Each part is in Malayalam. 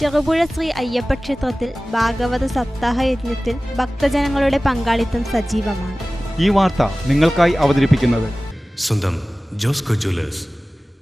ചെറുപുഴ ശ്രീ അയ്യപ്പ ക്ഷേത്രത്തിൽ ഭാഗവത സപ്താഹ യജ്ഞത്തിൽ ഭക്തജനങ്ങളുടെ പങ്കാളിത്തം സജീവമാണ്. ഈ വാർത്ത നിങ്ങൾക്കായി അവതരിപ്പിക്കുന്നത് സ്വന്തം ജോസ്കോ ജ്വല്ലേഴ്സ്.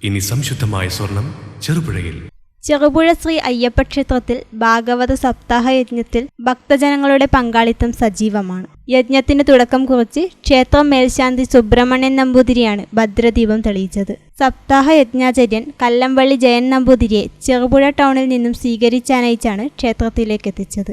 ഇനി സംശുദ്ധമായ സ്വർണം ചെറുപുഴയിൽ. ചെറുപുഴ ശ്രീ അയ്യപ്പ ക്ഷേത്രത്തിൽ ഭാഗവത സപ്താഹ യജ്ഞത്തിൽ ഭക്തജനങ്ങളുടെ പങ്കാളിത്തം സജീവമാണ്. യജ്ഞത്തിന് തുടക്കം കുറിച്ച് ക്ഷേത്രം മേൽശാന്തി സുബ്രഹ്മണ്യൻ നമ്പൂതിരിയാണ് ഭദ്രദീപം തെളിയിച്ചത്. സപ്താഹ യജ്ഞാചര്യൻ കല്ലംപള്ളി ജയൻ നമ്പൂതിരിയെ ചെറുപുഴ ടൗണിൽ നിന്നും സ്വീകരിച്ചാനയിച്ചാണ് ക്ഷേത്രത്തിലേക്ക് എത്തിച്ചത്.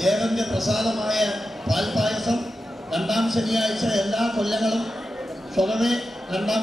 ദേവന്റെ പ്രസാദമായ പാൽപായസം രണ്ടാം ശനിയാഴ്ച എല്ലാ കൊല്ലങ്ങളും സ്വതവേ രണ്ടാം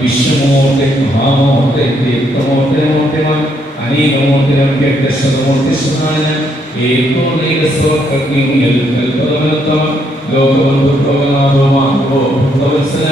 വിശ്വമൂർത്തി മഹാമൂർത്തി തീർത്ഥമൂർത്തി മൂർത്തിമാൻ അനേകമൂർത്തിനം വ്യക്തശതമൂർത്തിഷ്ണായ ഏകോ നീലസ്വർഗിൽ കൽപ്പതമനത്തമ ലോകബന്ധു ലോകനാഥോ മാഹോ ഭക്തവത്സല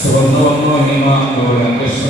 സ്വർണവർമ്മ ഗൗരംഗശ്വത്തനാഗരി വീരഹർഷമശൂന്യോദാശീമദർശന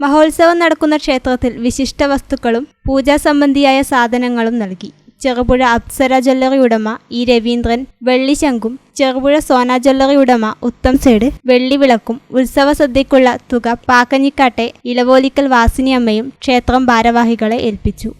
മഹോത്സവം നടക്കുന്ന ക്ഷേത്രത്തിൽ വിശിഷ്ട വസ്തുക്കളും പൂജാ സംബന്ധിയായ സാധനങ്ങളും നൽകി. ചെറുപുഴ അപ്സര ജ്വല്ലറി ഉടമ ഇ രവീന്ദ്രൻ വെള്ളിശങ്കും ചെറുപുഴ സോന ജ്വല്ലറി ഉടമ ഉത്തം സേഡ് വെള്ളിവിളക്കും ഉത്സവ സദ്യക്കുള്ള തുക പാക്കഞ്ഞിക്കാട്ടെ ഇലവോലിക്കൽ വാസിനിയമ്മയും ക്ഷേത്രം ഭാരവാഹികളെ ഏൽപ്പിച്ചു.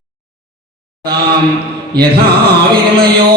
യഥാ വിനിമയോ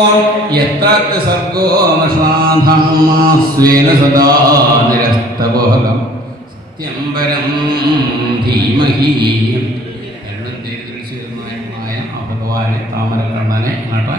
ഭഗവാനെ താമരക്കണ്ണനെ അങ്ങോട്ട്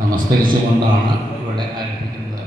നമസ്കരിച്ചുകൊണ്ടാണ് ഇവിടെ ആരംഭിക്കുന്നത്.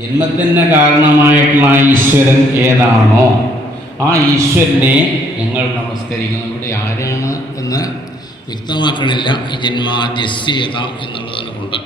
ജന്മത്തിന് കാരണമായിട്ടുള്ള ഈശ്വരൻ ഏതാണോ ആ ഈശ്വരനെ ഞങ്ങൾ നമസ്കരിക്കുന്നു. ഇവിടെ ആരാണ് എന്ന് വ്യക്തമാക്കണില്ല. ഈ ജന്മാദ്യസ്യത എന്നുള്ളതിനെ കൊണ്ട്.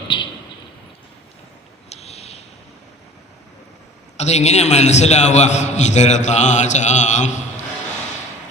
അതെങ്ങനെയാണ് മനസ്സിലാവുക? ഇതരതാച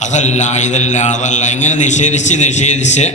അതല്ല ഇതല്ല അതല്ല ഇങ്ങനെ നിഷേധിച്ച് നിഷേധിച്ച്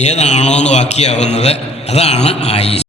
ഏതാണോ എന്ന് വാക്കിയാവുന്നത് അതാണ് ആയിസ്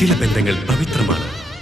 ചില ബന്ധങ്ങൾ പവിത്രമാണ്